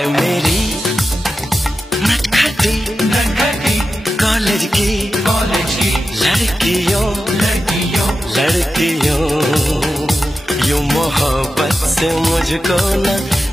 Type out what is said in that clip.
है मेरी। नटखटी नटखटी कॉलेज की। कॉलेज की। लड़कियों लड़कियों। लड़कियों। यू मोहब्बत से मुझको ना